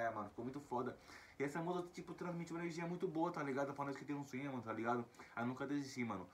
É, mano, ficou muito foda. E essa música, tipo, transmite uma energia muito boa, tá ligado? Pra nós que tem um sonho, mano, tá ligado? A nunca desistir, mano.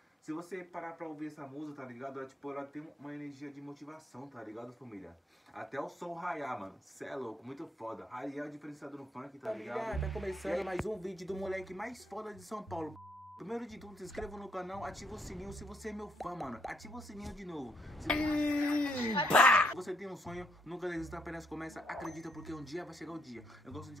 Se você parar pra ouvir essa música, tá ligado? Ela, tipo, ela tem uma energia de motivação, tá ligado, família? Até o sol raiar, mano. Cê é louco, muito foda. Raiar é diferenciado no funk, tá ligado? Família, tá começando mais um vídeo do moleque mais foda de São Paulo. Primeiro de tudo, se inscreva no canal, ativa o sininho se você é meu fã, mano. Ativa o sininho de novo. Se você tem um sonho, nunca desista, apenas começa, acredita, porque um dia vai chegar o dia. Eu gosto de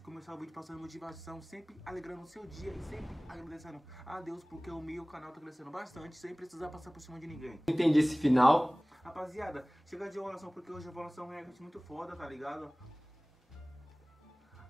começar o vídeo passando motivação, sempre alegrando o seu dia e sempre agradecendo a Deus, porque o meu canal tá crescendo bastante, sem precisar passar por cima de ninguém. Entendi esse final. Rapaziada, chega de oração, porque hoje eu vou lançar um react muito foda, tá ligado?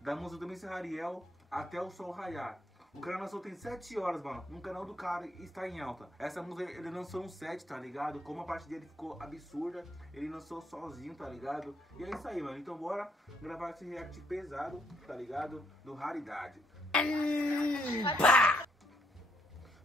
Da música do Mr. Ariel até o sol raiar. O canal lançou tem 7 horas, mano. No canal do cara está em alta. Essa música ele lançou um 7, tá ligado? Como a parte dele ficou absurda, ele lançou sozinho, tá ligado? E é isso aí, mano. Então bora gravar esse react pesado, tá ligado? Do Raridade.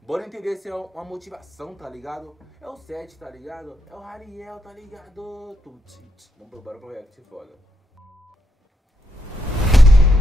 Bora entender se é uma motivação, tá ligado? É o 7, tá ligado? É o Rariel, tá ligado? Vamos pro bora pro react foda.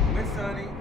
Começando, hein?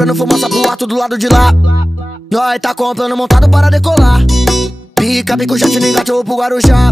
Soprando fumaça pro alto do lado de lá. Nós tá comprando montado para decolar. Pica, pico, jet no engate ou pro Guarujá.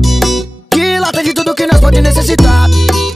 Que lá tem de tudo que nós pode necessitar.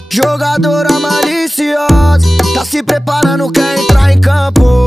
Jogadora maliciosa, tá se preparando, quer entrar em campo.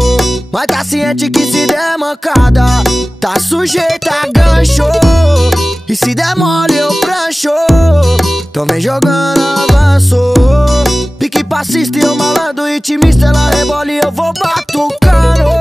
Mas tá ciente que se der mancada, tá sujeita a gancho. E se der mole, eu prancho. Vem jogando avanço. Pique passista e eu malandro, intimista, ela rebola e eu vou batucando.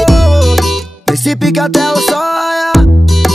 Nesse pique até o sonha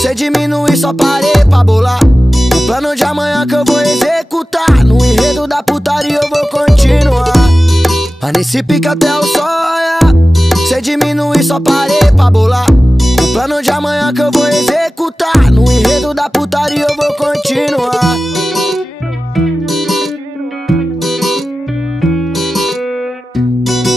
Cê diminui, só parei pra bolar O plano de amanhã que eu vou executar No enredo da putaria eu vou continuar Mas nesse pique até o sonha Cê diminui, só parei pra bolar O plano de amanhã que eu vou executar No enredo da putaria eu vou continuar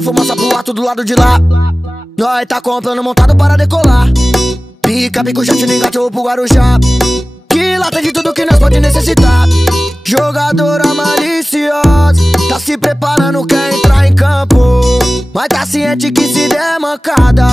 Soprando fumaça pro alto do lado de lá. Nós tá comprando montado para decolar. Pica, pico, no engate ou pro Guarujá. Que lá tem de tudo que nós pode necessitar. Jogadora maliciosa, tá se preparando, quer entrar em campo. Mas tá ciente que se der mancada,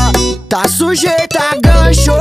tá sujeita a gancho.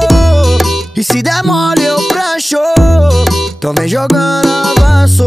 E se der mole, eu prancho. Então vem jogando avanço.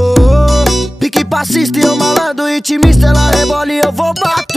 Pique passista e eu malandro, intimista, ela rebola e eu vou batucando.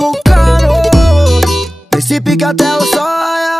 Pique até o sonha.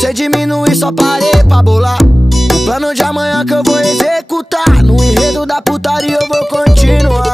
Cê diminui, só parei pra bolar. O plano de amanhã que eu vou executar. No enredo da putaria eu vou continuar.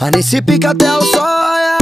Mas nesse pique até o sonha.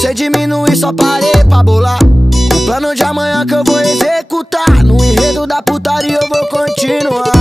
Cê diminui, só parei pra bolar. O plano de amanhã que eu vou executar. No enredo da putaria eu vou continuar.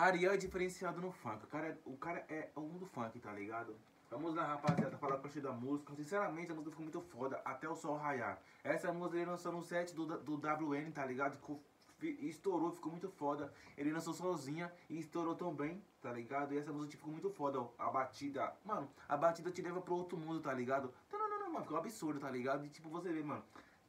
Rariel é diferenciado no funk. O cara, é, o cara é o mundo funk, tá ligado? Vamos lá, rapaziada, falar pra da música. Sinceramente, a música ficou muito foda. Até o sol raiar. Essa música ele lançou no set do, do WN, tá ligado? Ficou- fi- Estourou, ficou muito foda. Ele lançou sozinha e estourou tão bem, tá ligado? E essa música ficou muito foda. ó. A batida, mano, a batida te leva pro outro mundo, tá ligado? Não, não, não, mano, ficou absurdo, tá ligado? E tipo, você vê, mano.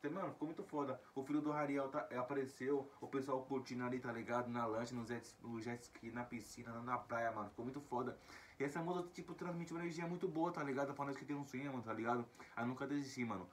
Mano, ficou muito foda. O filho do Rariel tá- apareceu, o pessoal curtindo ali, tá ligado? Na lancha, no jet, no jet ski, na piscina, na praia, mano. Ficou muito foda. E essa música, tipo, transmite uma energia muito boa, tá ligado? Pra nós que tem um sonho, mano, tá ligado? A nunca desistir, mano.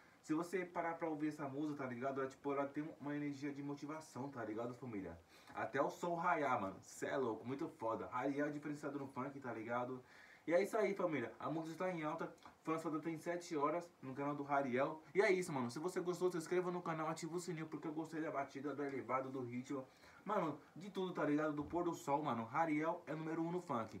Se você parar pra ouvir essa música, tá ligado? Ela, tipo, ela tem uma energia de motivação, tá ligado, família? Até o sol raiar, mano. Cê é louco, muito foda. Rariel é diferenciado no funk, tá ligado? E é isso aí, família. A música está em alta. Foi lançada tem 7 horas no canal do Rariel. E é isso, mano. Se você gostou, se inscreva no canal, ativa o sininho, porque eu gostei da batida, do elevado, do ritmo. Mano, de tudo, tá ligado? Do pôr do sol, mano. Rariel é número 1 um no funk.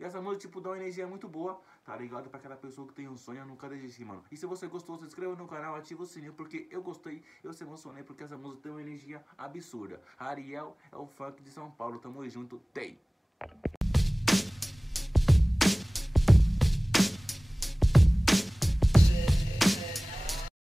E essa música, tipo, dá uma energia muito boa, tá ligado? Pra aquela pessoa que tem um sonho, nunca desistir, mano. E se você gostou, se inscreva no canal, ativa o sininho, porque eu gostei, eu se emocionei, porque essa música tem uma energia absurda. Rariel é o funk de São Paulo. Tamo junto, tem.